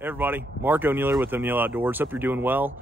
Hey everybody, Mark O'Neill with O'Neill Outdoors. Hope you're doing well.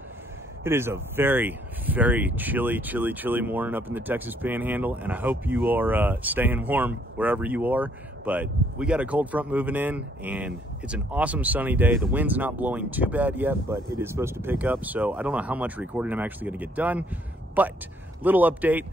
It is a very, very chilly, chilly, chilly morning up in the Texas Panhandle, and I hope you are uh, staying warm wherever you are. But we got a cold front moving in, and it's an awesome sunny day. The wind's not blowing too bad yet, but it is supposed to pick up, so I don't know how much recording I'm actually going to get done. But little update.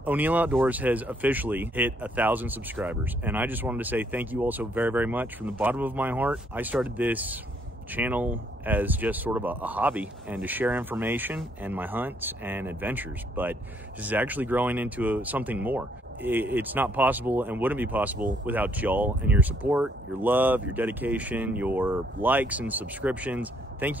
O'Neill Outdoors has officially hit a thousand subscribers, and I just wanted to say thank you all so very, very much from the bottom of my heart. I started this channel as just sort of a, a, hobby and to share information and my hunts and adventures. But this is actually growing into a, something more. It, it's not possible and wouldn't be possible without y'all and your support, your love, your dedication, your likes and subscriptions. Thank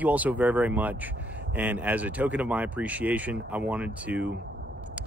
you all so very, very much. And as a token of my appreciation, I wanted to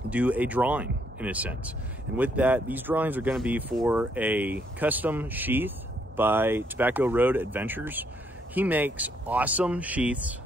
do a drawing in a sense. And with that, these drawings are going to be for a custom sheath by Tobacco Road Adventures. He makes awesome sheaths.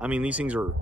I mean, these things are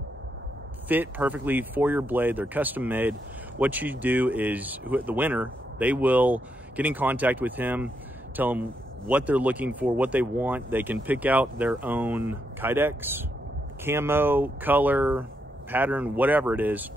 fit perfectly for your blade. They're custom made. What you do is the winner, they will get in contact with him, tell him what they're looking for, what they want. They can pick out their own kydex, camo, color, pattern, whatever it is,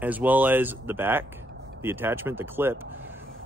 as well as the back, the attachment, the clip,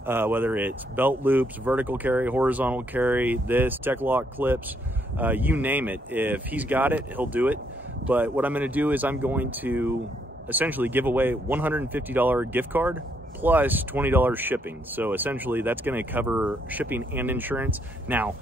uh, whether it's belt loops, vertical carry, horizontal carry, this, Tek-Lok clips, uh, you name it. If he's got it, he'll do it. But what I'm going to do is I'm going to essentially give away $150 gift card plus $20 shipping. So essentially that's going to cover shipping and insurance. Now,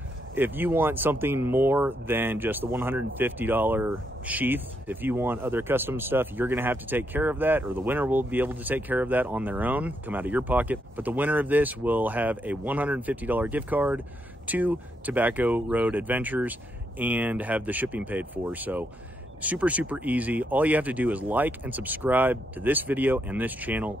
if you want something more than just the $150 sheath, if you want other custom stuff, you're gonna have to take care of that or the winner will be able to take care of that on their own, come out of your pocket. But the winner of this will have a $150 gift card to Tobacco Road Adventures and have the shipping paid for. So super, super easy. All you have to do is like and subscribe to this video and this channel.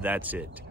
That's it.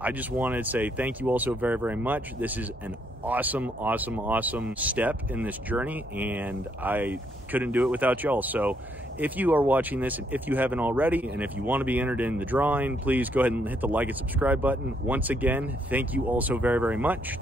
I just wanted to say thank you all so very, very much. This is an awesome, awesome, awesome step in this journey, and I couldn't do it without y'all. So if you are watching this and if you haven't already, and if you want to be entered in the drawing, please go ahead and hit the like and subscribe button. Once again, thank you all so very, very much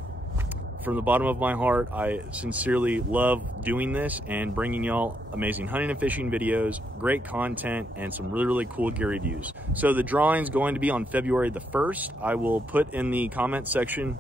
from the bottom of my heart, I sincerely love doing this and bringing y'all amazing hunting and fishing videos, great content, and some really, really cool gear reviews. So the drawing is going to be on February the 1st. I will put in the comment section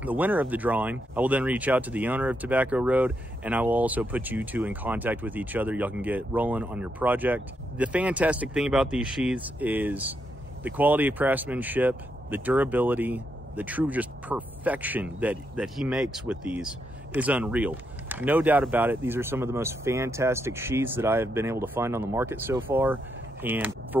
the winner of the drawing. I will then reach out to the owner of Tobacco Road and I will also put you two in contact with each other. Y'all can get rolling on your project. The fantastic thing about these sheaths is the quality of craftsmanship, the durability, the true just perfection that, that he makes with these is unreal. No doubt about it. These are some of the most fantastic sheets that I have been able to find on the market so far. And for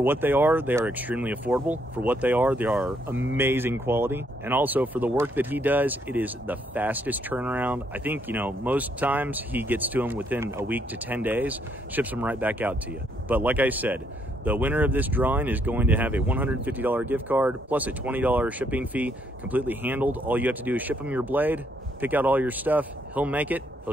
what they are, they are extremely affordable. For what they are, they are amazing quality. And also for the work that he does, it is the fastest turnaround. I think, you know, most times he gets to them within a week to 10 days, ships them right back out to you. But like I said, the winner of this drawing is going to have a $150 gift card plus a $20 shipping fee, completely handled. All you have to do is ship him your blade, pick out all your stuff, he'll make it, he'll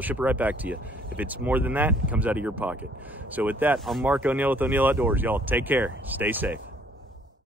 ship it right back to you. If it's more than that, it comes out of your pocket. So with that, I'm Mark O'Neill with O'Neill Outdoors. Y'all take care, stay safe.